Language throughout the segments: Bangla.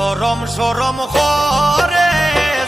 সরম সরম করে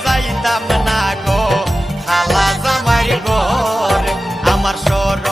যাইতাম না গো। খালা জামাই গর আমার সরম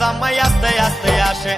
জামাই আস্তে আস্তে আসে।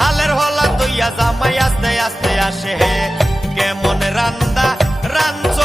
হালের হলা তুইয়া জামাই আস্তে আস্তে আসে। কেমন রান্দা রাঞ্চ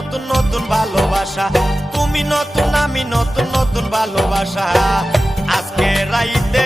নতুন নতুন ভালোবাসা। তুমি নতুন আমি নতুন নতুন ভালোবাসা। আজকে রাইতে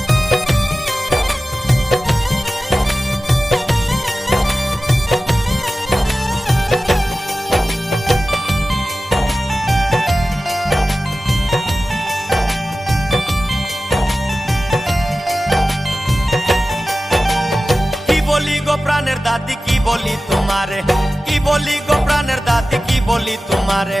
প্রাণের দাদি কি বলি তোমারে? কি বলি গো প্রাণের দাদি কি বলি তোমারে?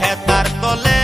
হেতার তলে